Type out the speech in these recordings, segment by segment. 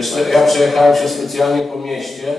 Jeszcze ja przejechałem się specjalnie po mieście,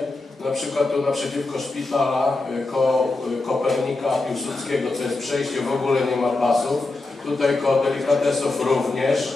na przykład tu naprzeciwko szpitala, y, koło y, Kopernika Piłsudskiego, co jest przejście, w ogóle nie ma pasów. Tutaj koło delikatesów również.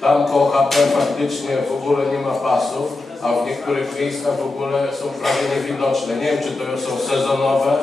Tam koło HP faktycznie w ogóle nie ma pasów, a w niektórych miejscach w ogóle są prawie niewidoczne. Nie wiem, czy to są sezonowe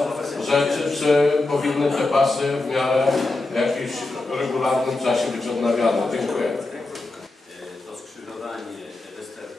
rzeczy, czy powinny te pasy w miarę w jakimś regularnym czasie być odnawiane. Dziękuję.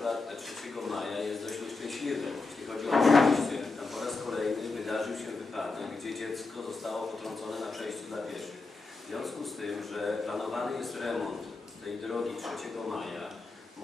To skrzyżowanie Westerplatte 3 maja jest dość nieszczęśliwe. Jeśli chodzi o przejście, tam po raz kolejny wydarzył się wypadek, gdzie dziecko zostało potrącone na przejściu dla pieszych. W związku z tym, że planowany jest remont tej drogi 3 maja,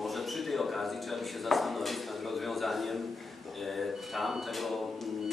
może przy tej okazji trzeba by się zastanowić nad rozwiązaniem e, tam tego mm,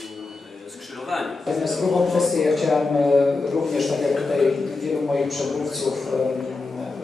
e, skrzyżowania. Natomiast drugą kwestię ja chciałem e, również, tak jak tutaj wielu moich przedmówców,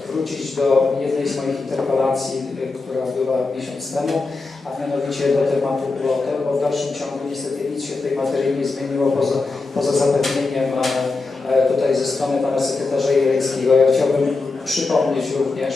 wrócić do jednej z moich interpelacji, e, która była miesiąc temu, a mianowicie do tematu plotem, bo w dalszym ciągu niestety nic się w tej materii nie zmieniło poza, poza zapewnieniem e, e, tutaj ze strony pana sekretarza Jeleckiego. Ja chciałbym przypomnieć również,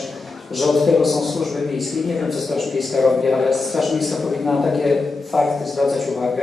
że od tego są służby miejskie. Nie wiem, co Straż Miejska robi, ale Straż Miejska powinna na takie fakty zwracać uwagę.